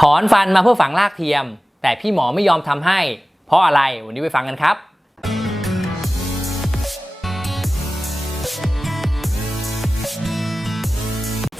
ถอนฟันมาเพื่อฝังรากเทียม แต่พี่หมอไม่ยอมทำให้ เพราะอะไรวันนี้ไปฟังกันครับ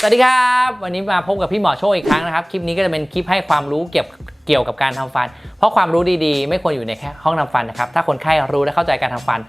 สวัสดีครับ วันนี้มาพบกับพี่หมอโชคอีกครั้งนะครับ คลิปนี้ก็จะเป็นคลิปให้ความรู้เกี่ยวเกี่ยวกับการทำฟัน เพราะความรู้ดีๆ ไม่ควรอยู่ในแค่ห้องทำฟันนะครับ ถ้าคนไข้รู้และเข้าใจการทำฟัน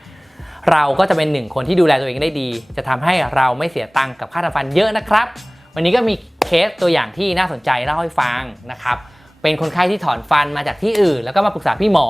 เราก็จะเป็นหนึ่งคนที่ดูแลตัวเองได้ดี จะทำให้เราไม่เสียตังค์กับค่าทำฟันเยอะนะครับ วันนี้ก็มี เคสตัวอย่างที่น่าสนใจเล่าให้ฟังนะครับ เป็นคนไข้ที่ถอนฟันมาจากที่อื่น แล้วก็มาปรึกษาพี่หมอ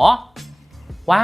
ว่า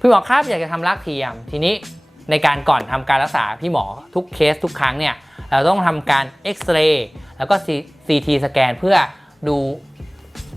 พี่หมอครับอยากจะทำรากเทียม ทีนี้ในการก่อนทำการรักษาพี่หมอทุกเคสทุกครั้งเนี่ยเราต้องทำการเอ็กซเรย์แล้วก็ซีทีสแกนเพื่อดู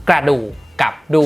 กระดูกกับดู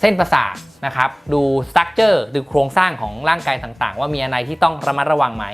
เส้นประสาทนะครับ ดูสตั๊กเจอร์ดูโครงสร้างของร่างกายต่างๆ ว่ามีอะไรที่ต้องระมัดระวังไหม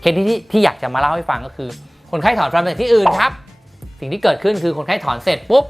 เคสที่ที่ที่อยากจะมาเล่าให้ฟังก็คือ คนไข้ถอนฟันจากที่อื่นครับ สิ่งที่เกิดขึ้นคือคนไข้ถอนเสร็จปุ๊บ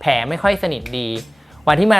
แผลไม่ค่อยสนิทดี วันที่มา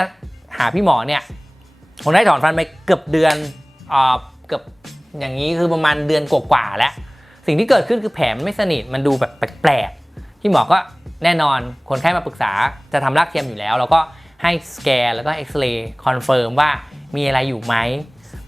หาพี่หมอเนี่ยคนไข้ถอนฟันไปเกือบเดือนเอ่อเกือบอย่างนี้คือประมาณเดือนกว่าๆแล้ว สิ่งที่เกิดขึ้นคือแผลไม่สนิทมันดูแบบแปลกๆพี่หมอก็แน่นอนคนไข้มาปรึกษาจะทำรากเทียมอยู่แล้ว แล้วก็ให้สแกนแล้วก็เอ็กซเรย์คอนเฟิร์มว่ามีอะไรอยู่ไหม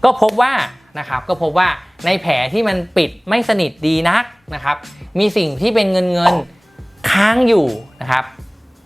ก็พบว่า นะครับก็พบว่าในแผลที่มันปิดไม่สนิทดีนักนะครับ มีสิ่งที่เป็นเงินเงินค้างอยู่นะครับ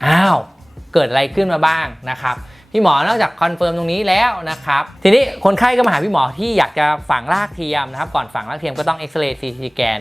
อ้าวเกิดอะไรขึ้นมาบ้างนะครับพี่หมอนอกจากคอนเฟิร์มตรงนี้แล้วนะครับ ทีนี้คนไข้ก็มาหาพี่หมอที่อยากจะฝังรากเทียมนะครับ ก่อนฝังรากเทียมก็ต้องเอ็กซเรย์ซีทีแกน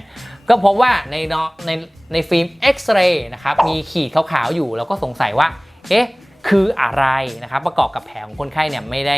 ก็พบว่าในเนาะในในฟิล์มเอ็กซเรย์นะครับมีขีดขาวๆอยู่ แล้วก็สงสัยว่า เอ๊ะ คืออะไรนะครับ ประกอบกับแผลของคนไข้เนี่ยไม่ได้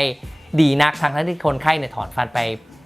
ดีนักทั้งที่คนไข้เนี่ยถอนฟันไป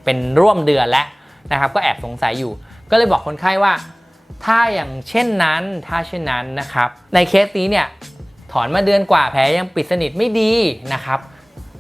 เป็นร่วมเดือนแล้วนะครับก็แอบสงสัยอยู่ ก็เลยบอกคนไข้ว่า ถ้าอย่างเช่นนั้นถ้าเช่นนั้นนะครับ ในเคสนี้เนี่ยถอนมาเดือนกว่าแผลยังปิดสนิทไม่ดีนะครับ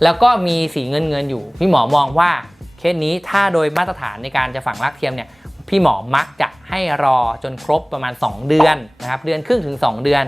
แล้วก็มีสีเงินเงินอยู่ พี่หมอมองว่าเคสนี้ถ้าโดยมาตรฐานในการจะฝังรากเทียมเนี่ยพี่หมอมักจะให้รอจนครบประมาณ 2 เดือนนะครับเดือนครึ่งถึง 2 เดือน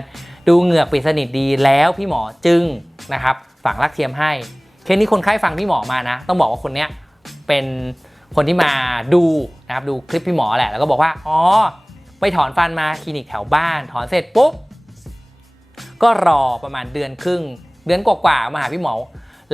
ดูเหงือกปิดสนิทดีแล้วพี่หมอจึงนะครับฝังรากเทียมให้เคสนี้คนไข้ฟังพี่หมอมานะ ต้องบอกว่าคนเนี้ย เป็นคนที่มาดูนะครับดูคลิปพี่หมอแหละแล้วก็บอกว่าอ๋อไปถอนฟันมาคลินิกแถวบ้าน ถอนเสร็จปุ๊บก็รอประมาณเดือนครึ่ง เดือนกว่าๆมาหาพี่หมอ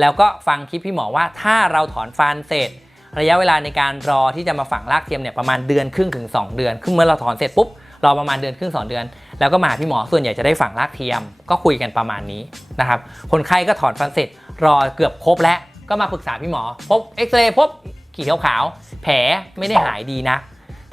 แล้วก็ฟังคลิปพี่หมอว่าถ้าเราถอนฟันเสร็จ ระยะเวลาในการรอที่จะมาฝังรากเทียมเนี่ยประมาณเดือนครึ่งถึง 2 เดือนคือเมื่อเราถอนเสร็จปุ๊บรอประมาณเดือนครึ่ง2เดือน แล้วก็มาหาพี่หมอส่วนใหญ่จะได้ฝังรากเทียม ก็คุยกันประมาณนี้นะครับคนไข้ก็ถอนฟันเสร็จรอเกือบครบแล้ว ก็มาปรึกษาพี่หมอ พบเอ็กซเรย์พบขีดขาวๆแผลไม่ได้หายดีนะ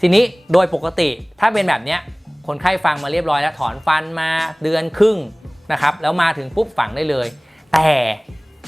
ทีนี้โดยปกติถ้าเป็นแบบเนี้ยคนไข้ฟังมาเรียบร้อยแล้วถอนฟันมาเดือนครึ่งนะครับแล้วมาถึงปุ๊บฝังได้เลย แต่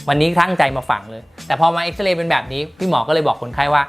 วันนี้ตั้งใจมาฝังเลย แต่พอมาเอ็กซเรย์เป็นแบบนี้ พี่หมอก็เลยบอกคนไข้ว่า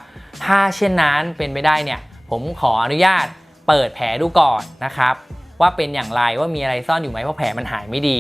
ถ้าเช่นนั้นเป็นไปได้เนี่ยผมขออนุญาตเปิดแผลดูก่อนนะครับ ว่าเป็นอย่างไรว่ามีอะไรซ่อนอยู่ไหมเพราะแผลมันหายไม่ดี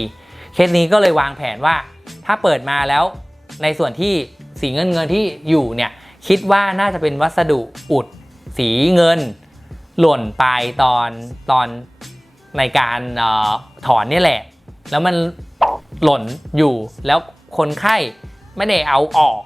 เคสนี้ก็เลยวางแผนว่า ถ้าเปิดมาแล้ว ในส่วนที่สีเงินเงินที่อยู่เนี่ยคิดว่าน่าจะเป็นวัสดุอุดสีเงิน หล่นไปตอนตอนในการออถอนนี่แหละ แล้วมันหล่นอยู่แล้วคนไข้ไม่ได้เอาออก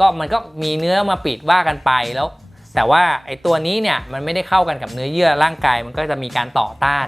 ก็มันก็มีเนื้อมาปิดว่ากันไปแล้ว แต่ว่าไอ้ตัวนี้เนี่ยมันไม่ได้เข้ากันกับเนื้อเยื่อร่างกายมันก็จะมีการต่อต้าน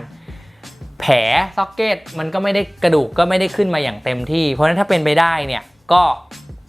แผลซ็อกเก็ตมันก็ไม่ได้กระดูกก็ไม่ได้ขึ้นมาอย่างเต็มที่ เพราะฉะนั้นถ้าเป็นไปได้เนี่ยก็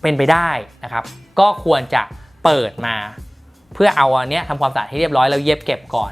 เป็นไปได้นะครับ ก็ควรจะเปิดมา เพื่อเอาอันเนี้ยทำความสะอาดให้เรียบร้อยแล้วเย็บเก็บก่อน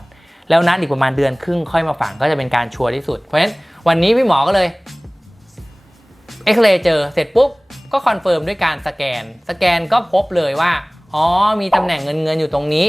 แล้วนัดอีกประมาณเดือนครึ่งค่อยมาฝังก็จะเป็นการชัวร์ที่สุด เพราะฉะนั้นวันนี้พี่หมอก็เลยเอ็กซเรย์เจอเสร็จปุ๊บก็คอนเฟิร์มด้วยการสแกน สแกนก็พบเลยว่า อ๋อ มีตำแหน่งเงินเงินอยู่ตรงนี้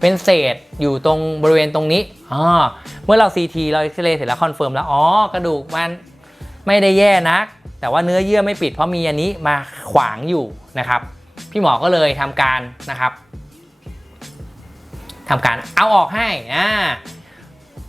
เป็นเศษอยู่ตรงบริเวณตรงนี้ อ๋อ เมื่อเรา CT เราเอ็กซเรย์เสร็จแล้วคอนเฟิร์มแล้ว อ๋อกระดูกมันไม่ได้แย่นัก แต่ว่าเนื้อเยื่อไม่ปิดเพราะมีอันนี้มาขวางอยู่นะครับ พี่หมอก็เลยทำการนะครับทำการเอาออกให้อ่า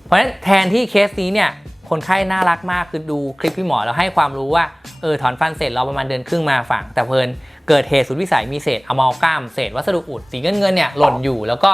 เพราะฉะนั้นแทนที่เคสนี้เนี่ยคนไข้น่ารักมากคือดูคลิปพี่หมอแล้วให้ความรู้ว่าเออถอนฟันเสร็จเราประมาณเดือนครึ่งมาฝังแต่เพลินเกิดเหตุสุดวิสัยมีเศษอะมอลกามเศษวัสดุอุดสีเงินเงินเนี่ยหล่นอยู่ แล้วก็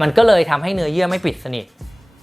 มันก็เลยทำให้เนื้อเยื่อไม่ปิดสนิท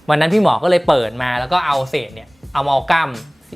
วันนั้นพี่หมอก็เลยเปิดมาแล้วก็เอาเศษเนี่ยอะมอลกาม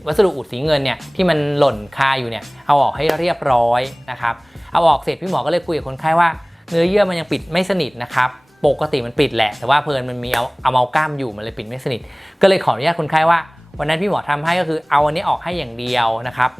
วัสดุอุดสีเงินเนี่ยที่มันหล่นคาอยู่เนี่ยเอาออกให้เรียบร้อยนะครับเอาออกเสร็จพี่หมอก็เลยคุยกับคนไข้ว่าเนื้อเยื่อมันยังปิดไม่สนิทนะครับปกติมันปิดแหละ แต่ว่าเพลินมันมีเอาเอาเมากล้ามอยู่มันเลยปิดไม่สนิท ก็เลยขออนุญาตคนไข้ว่า วันนั้นพี่หมอทำให้ก็คือเอาอันนี้ออกให้อย่างเดียวนะครับ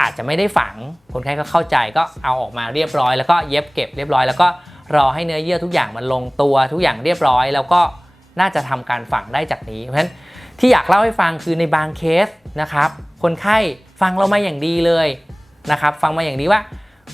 อาจจะไม่ได้ฝังคนไข้ก็เข้าใจก็เอาออกมาเรียบร้อย แล้วก็เย็บเก็บเรียบร้อย แล้วก็รอให้เนื้อเยื่อทุกอย่างมันลงตัวทุกอย่างเรียบร้อย แล้วก็น่าจะทำการฝังได้จากนี้เพราะฉะนั้นที่อยากเล่าให้ฟังคือในบางเคส นะครับ คนไข้ฟังเรามาอย่างดีเลยนะครับ ฟังมาอย่างดีว่า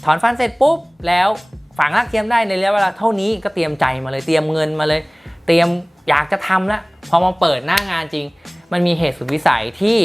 ถอนฟันเสร็จปุ๊บแล้วฝังรากเทียมได้ในระยะเวลาเท่านี้ก็เตรียมใจมาเลยเตรียมเงินมาเลย เตรียมอยากจะทำแล้วพอมาเปิดหน้างานจริง มันมีเหตุสุดวิสัยที่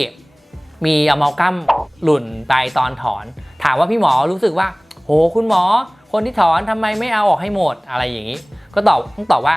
มีอะมอลกัมหลุ่นไปตอนถอน ถามว่าพี่หมอรู้สึกว่า โหคุณหมอ คนที่ถอนทำไมไม่เอาออกให้หมดอะไรอย่างนี้ ก็ตอบต้องตอบว่า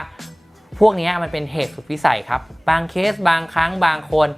พวกนี้มันเป็นเหตุสุดวิสัยครับ บางเคสบางครั้งบางคน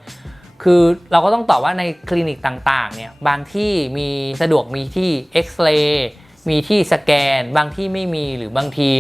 คือเราก็ต้องตอบว่าในคลินิกต่างๆเนี่ยบางที่มีสะดวกมีที่เอ็กซเรย์มีที่สแกน บางที่ไม่มีหรือบางที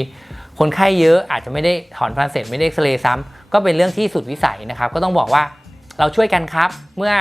คนไข้เยอะอาจจะไม่ได้ถอนฟันเสร็จไม่ได้เอ็กซเรย์ซ้ำก็เป็นเรื่องที่สุดวิสัยนะครับ ก็ต้องบอกว่าเราช่วยกันครับ เมื่อ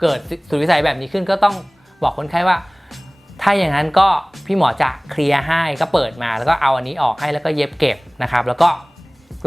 เกิดสุดวิสัยแบบนี้ขึ้นก็ต้องบอกคนไข้ว่า ถ้าอย่างนั้นก็พี่หมอจะเคลียร์ให้ก็เปิดมาแล้วก็เอาอันนี้ออกให้แล้วก็เย็บเก็บนะครับ แล้วก็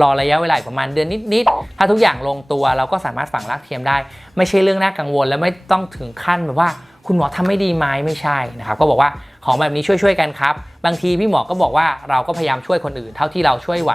รอระยะเวลากประมาณเดือนนิดๆถ้าทุกอย่างลงตัวเราก็สามารถฝังรากเทียมได้ ไม่ใช่เรื่องน่ากังวล และไม่ต้องถึงขั้นแบบว่าคุณหมอทำไม่ดีไหมไม่ใช่นะครับก็บอกว่าของแบบนี้ช่วยๆกันครับ บางทีพี่หมอก็บอกว่าเราก็พยายามช่วยคนอื่น เท่าที่เราช่วยไหว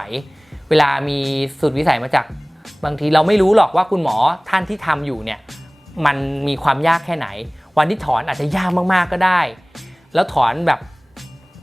เวลามีสุดวิสัยมาจาก บางทีเราไม่รู้หรอกว่าคุณหมอท่านที่ทำอยู่เนี่ยมันมีความยากแค่ไหน วันที่ถอนอาจจะยากมากๆก็ได้ แล้วถอนแบบ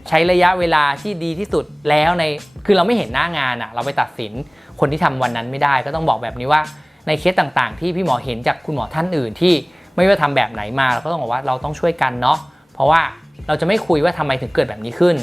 ใช้ระยะเวลาที่ดีที่สุดแล้วในคือเราไม่เห็นหน้างานอะเราไปตัดสินคนที่ทำวันนั้นไม่ได้ ก็ต้องบอกแบบนี้ว่าในเคสต่างๆ ที่พี่หมอเห็นจากคุณหมอท่านอื่นที่ไม่ว่าทำแบบไหนมาเราก็ต้องบอกว่าเราต้องช่วยกันเนาะเพราะว่าเราจะไม่คุยว่าทำไมถึงเกิดแบบนี้ขึ้น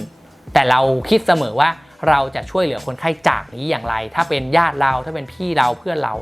แต่เราคิดเสมอว่าเราจะช่วยเหลือคนไข้จากนี้อย่างไร ถ้าเป็นญาติเราถ้าเป็นพี่เราเพื่อนเรา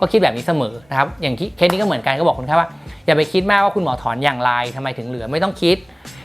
ก็คิดแบบนี้เสมอนะครับ อย่างที่เคสนี้ก็เหมือนกันก็บอกคนไข้ว่า อย่าไปคิดมากว่าคุณหมอถอนอย่างไรทำไมถึงเหลือไม่ต้องคิด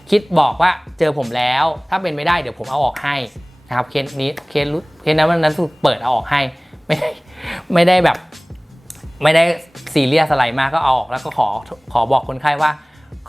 คิดบอกว่าเจอผมแล้ว ถ้าเป็นไม่ได้เดี๋ยวผมเอาออกให้นะครับเคสนี้เคสรู้เคสนั้นวันนั้นเปิดเอาออกให้ ไม่ได้ไม่ได้แบบ ไม่ได้ซีเรียสอะไรมากก็เอาออกแล้วก็ขอขอบอกคนไข้ว่า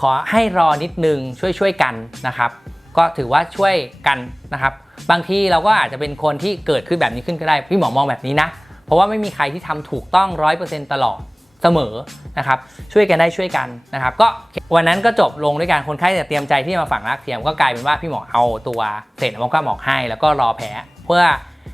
ขอให้รอนิดนึงช่วยช่วยกันนะครับ ก็ถือว่าช่วยกันนะครับ บางทีเราก็อาจจะเป็นคนที่เกิดขึ้นแบบนี้ขึ้นก็ได้ พี่หมอมองแบบนี้นะ เพราะว่าไม่มีใครที่ทำถูกต้อง100%ตลอด เสมอนะครับช่วยกันได้ช่วยกันนะครับก็วันนั้นก็จบลงด้วยการคนไข้เนี่ยเตรียมใจที่จะมาฝังรากเทียมก็กลายเป็นว่าพี่หมอเอาตัวเศษอะมอกาหมอกให้ แล้วก็รอแผลเพื่อ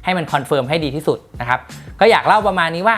ให้มันคอนเฟิร์มให้ดีที่สุดนะครับก็อยากเล่าประมาณนี้ว่า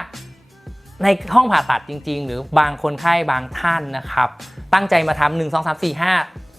ในห้องผ่าตัดจริง ๆ หรือบางคนไข้บางท่านนะครับตั้งใจมาทำหนึ่งสองสามสี่ห้า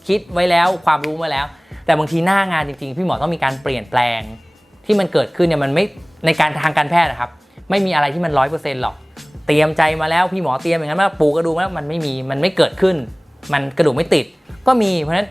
คิดไว้แล้วความรู้มาแล้ว แต่บางทีหน้างานจริง ๆ พี่หมอต้องมีการเปลี่ยนแปลงที่มันเกิดขึ้นเนี่ยมันไม่ในการทางการแพทย์นะครับ ไม่มีอะไรที่มันร้อยเปอร์เซ็นต์หรอก เตรียมใจมาแล้วพี่หมอเตรียมอย่างนั้นมาปูกระดูกแล้วมันไม่มีมันไม่เกิดขึ้น มันกระดูกไม่ติด ก็มีเพราะฉะนั้น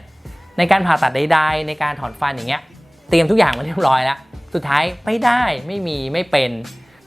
ในการผ่าตัดใดๆในการถอนฟันอย่างเงี้ย เตรียมทุกอย่างมาเรียบร้อยแล้วสุดท้ายไม่ได้ไม่มีไม่เป็น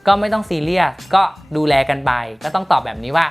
ก็ไม่ต้องซีเรียสก็ดูแลกันไป ก็ต้องตอบแบบนี้ว่า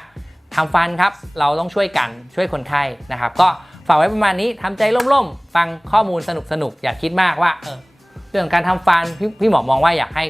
ทำฟันครับ เราต้องช่วยกันช่วยคนไข้นะครับ ก็ฝากไว้ประมาณนี้ทำใจร่มๆ ฟังข้อมูลสนุกๆ อย่าคิดมากว่าเออเรื่องการทำฟันพพี่หมอมองว่าอยากให้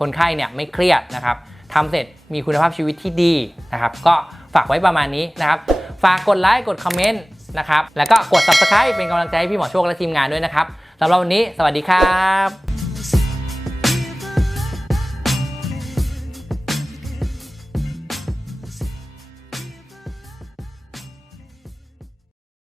คนไข้เนี่ยไม่เครียดนะครับ ทำเสร็จมีคุณภาพชีวิตที่ดีนะครับ ก็ฝากไว้ประมาณนี้นะครับ ฝากกดไลค์กดคอมเมนต์นะครับ แล้วก็กด subscribe เป็นกำลังใจให้พี่หมอโชคและทีมงานด้วยนะครับสำหรับวันนี้ สวัสดีครับ